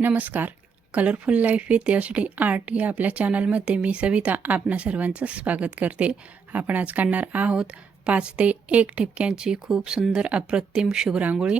नमस्कार. Colourful life with H D art या आपल्या चॅनलमध्ये मी सविता आपणा सर्वांचं स्वागत करते. आपण आज काढणार आहोत पाच ते एक ठिपक्यांची खूप सुंदर अप्रतिम शुभ रांगोळी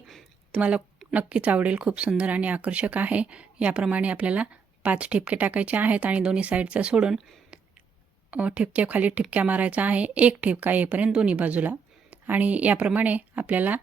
तुम्हाला नक्कीच आवडेल खूप सुंदर आणि आकर्षक आहे. याप्रमाणे आपल्याला पाच ठिपके टाकायचे आहेत आणि दोन्ही साईडचं सोडून ठिपक्या ठिपक्याखाली ठिपक्या मारायचा आहे. एक ठिपका येईपर्यंत दोन्ही बाजूला. आणि याप्रमाणे आपल्याला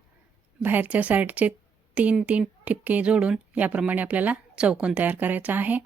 बाहेरच्या साईडचे तीन तीन ठिपके जोडून याप्रमाणे आपल्याला चौकोन तयार करायचा आहे.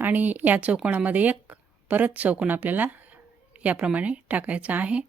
आणि या चौकोनामध्ये एक परत चौकोन आपल्याला याप्रमाणे टाकायचा आहे.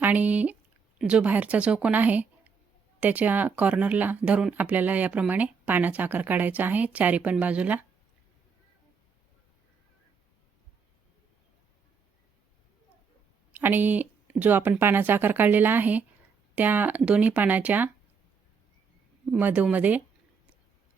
आणि जो बाहेरचा चौकोन आहे त्याच्या कॉर्नरला धरून आपल्याला याप्रमाणे पानाचा आकार काढायचा आहे. चारी पण बाजूला. आणि जो आपण पानाचा आकार काढलेला आहे त्या दोन्ही पानाच्या मधोमध्ये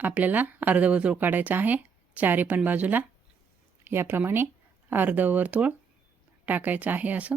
आपल्याला अर्धवर्तुळ काढायचं आहे. चारी पण बाजूला याप्रमाणे अर्धवर्तुळ टाकायचं आहे असं.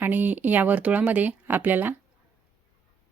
आणि या वर्तुळामध्ये आपल्याला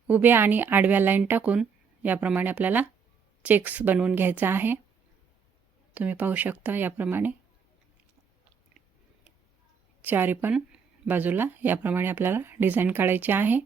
उभ्या आणि आडव्या लाईन टाकून याप्रमाणे आपल्याला चेक्स बनवून घ्यायचा आहे. तुम्ही पाहू शकता याप्रमाणे. चारी पण बाजूला याप्रमाणे आपल्याला डिझाईन काढायची आहे.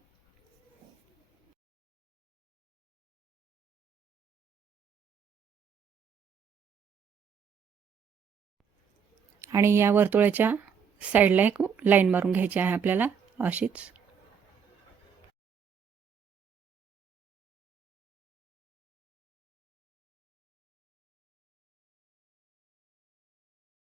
आणि या वर्तुळाच्या साईडला एक लाईन मारून घ्यायची आहे आपल्याला अशीच.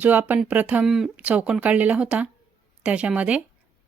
जो आपण प्रथम चौकोन काढलेला होता त्याच्यामध्ये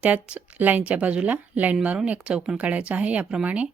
त्याच लाईनच्या बाजूला लाईन मारून एक चौकोन काढायचा आहे. याप्रमाणे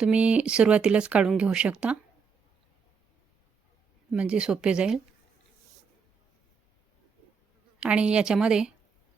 तुम्ही सुरुवातीलाच काढून घेऊ शकता. म्हणजे सोपे जाईल. आणि याच्यामध्ये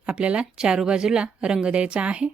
आपल्याला चारू बाजूला रंग द्यायचा आहे.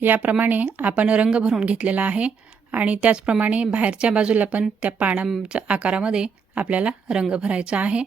याप्रमाणे आपण रंग भरून घेतलेला आहे आणि त्याचप्रमाणे बाहेरच्या बाजूला पण त्या पानांच्या आकारामध्ये आपल्याला रंग भरायचा आहे.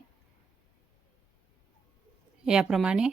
याप्रमाणे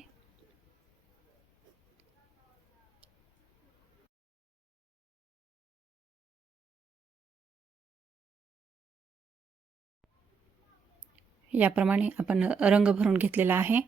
याप्रमाणे आपण रंग भरून घेतलेला आहे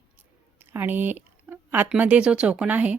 आणि आतमध्ये जो चौकोन आहे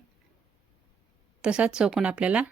तसाच चौकोन आपल्याला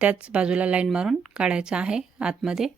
त्याच बाजूला लाईन मारून काढायचा आहे आतमध्ये.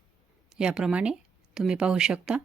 याप्रमाणे तुम्ही पाहू शकता.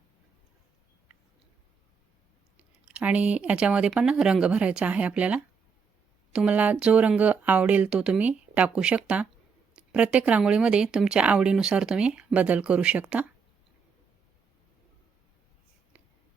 आणि याच्यामध्ये पण रंग भरायचा आहे आपल्याला. तुम्हाला जो रंग आवडेल तो तुम्ही टाकू शकता. प्रत्येक रांगोळीमध्ये तुमच्या आवडीनुसार तुम्ही बदल करू शकता.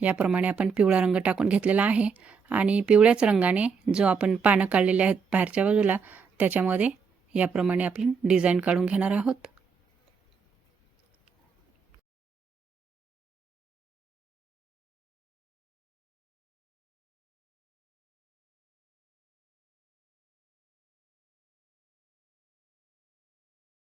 याप्रमाणे आपण पिवळा रंग टाकून घेतलेला आहे. आणि पिवळ्याच रंगाने जो आपण पानं काढलेले आहेत बाहेरच्या बाजूला त्याच्यामध्ये याप्रमाणे आपण डिझाईन काढून घेणार आहोत.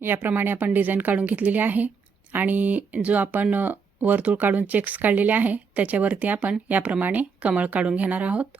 याप्रमाणे आपण डिझाईन काढून घेतलेली आहे आणि जो आपण वर्तुळ काढून चेक्स काढलेले आहे त्याच्यावरती आपण याप्रमाणे कमळ काढून घेणार आहोत.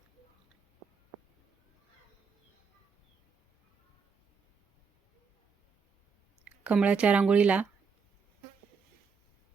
कमळाच्या रांगोळीला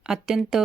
अत्यंत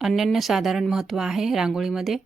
अनन्यसाधारण महत्त्व आहे रांगोळीमध्ये.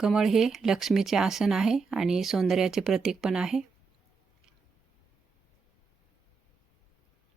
कमळ हे लक्ष्मीचे आसन आहे आणि सौंदर्याचे प्रतीक पण आहे.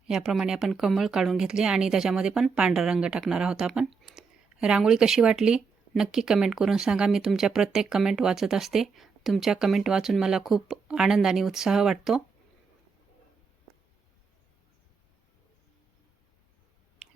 याप्रमाणे आपण कमळ काढून घेतले आणि त्याच्यामध्ये पण पांढरा रंग टाकणार आहोत आपण. रांगोळी कशी वाटली? नक्की कमेंट करून सांगा. मी तुमच्या प्रत्येक कमेंट वाचत असते. तुमच्या कमेंट वाचून मला खूप आनंद आणि उत्साह वाटतो.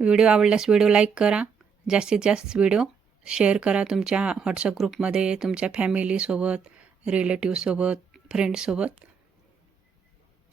व्हिडिओ आवडल्यास व्हिडिओ लाईक करा. जास्तीत जास्त व्हिडिओ शेअर करा तुमच्या व्हॉट्सअप ग्रुपमध्ये तुमच्या फॅमिलीसोबत रिलेटिव्हसोबत फ्रेंडसोबत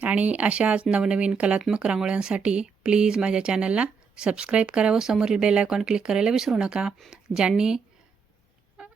आणि अशाच नवनवीन कलात्मक रांगोळ्यांसाठी प्लीज माझ्या चॅनलला सबस्क्राईब करा व समोरील बेल आयकॉन क्लिक करायला विसरू नका. ज्यांनी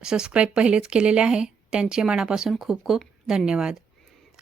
सबस्क्राईब पहिलेच केलेले आहे त्यांचे मनापासून खूप खूप धन्यवाद.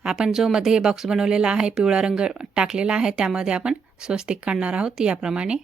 आपण जो मध्ये बॉक्स बनवलेला आहे पिवळा रंग टाकलेला आहे त्यामध्ये आपण स्वस्तिक काढणार आहोत. याप्रमाणे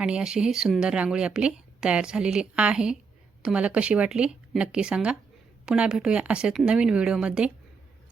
आणि अशी ही सुंदर रांगोळी आपली तयार झालेली आहे. तुम्हाला कशी वाटली? नक्की सांगा. पुन्हा भेटूया असेच नवीन व्हिडिओमध्ये.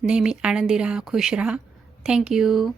नेहमी आनंदी राहा खुश राहा. थँक्यू